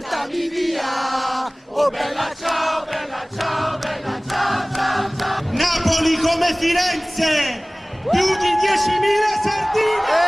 portami via. Oh bella ciao, bella ciao, bella ciao, ciao, ciao. Napoli come Firenze, più di 10.000 sardine.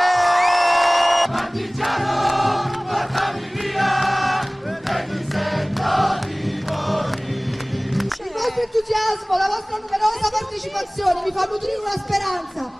Partigiano, portami via, e mi sento di morire. Il vostro entusiasmo, la vostra numerosa partecipazione mi fa nutrire una speranza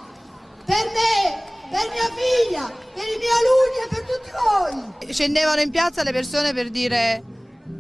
per me, per mia figlia, Scendevano in piazza le persone per dire,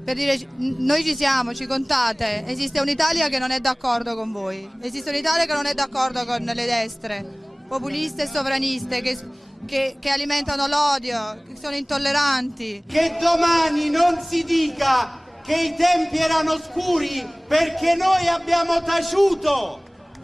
per dire noi ci siamo, ci contate, esiste un'Italia che non è d'accordo con voi, esiste un'Italia che non è d'accordo con le destre, populiste e sovraniste che, che- che alimentano l'odio, che sono intolleranti. Che domani non si dica che i tempi erano scuri perché noi abbiamo taciuto.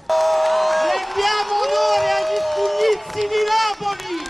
Rendiamo onore agli spugnizi di Napoli.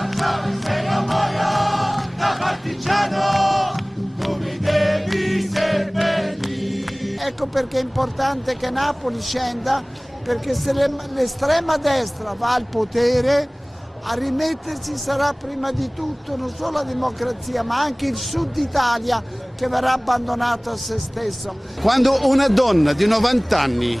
Tu mi devi seppellire. Ecco perché è importante che Napoli scenda, perché se le- l'estrema destra va al potere, a rimettersi sarà prima di tutto non solo la democrazia, ma anche il sud Italia che verrà abbandonato a se stesso. Quando una donna di 90 anni,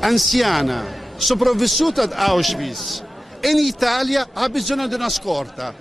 anziana, sopravvissuta ad Auschwitz, in Italia ha bisogno di una scorta,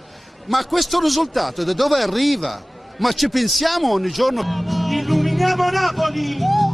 ma questo risultato da dove arriva? Ma ci pensiamo ogni giorno? Illuminiamo Napoli.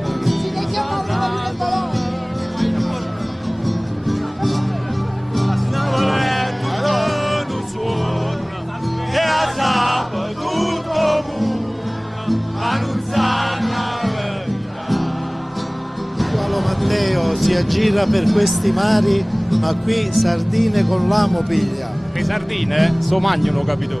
Paolo Matteo si aggira per questi mari, ma qui sardine con l'amo piglia. Le sardine so mangiano, capito?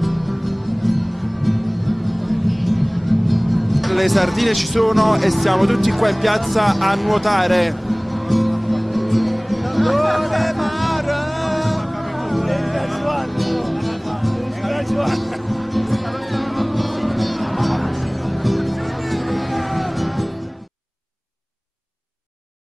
Le sardine ci sono e siamo tutti qua in piazza a nuotare